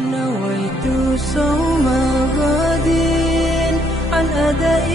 نويت صوم غد عن أداء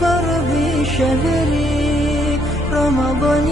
فرض شهري رمضان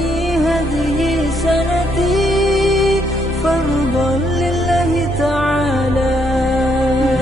هذه سنتي فرضا لله تعالى.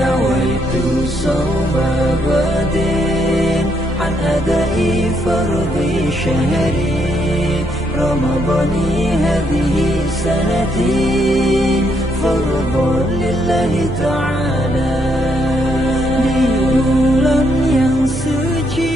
نويت صوم غد عن أداء فرض شهري رمضان هذه سنتي Ta'ala Di bulan yang suci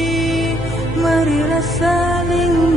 Marilah saling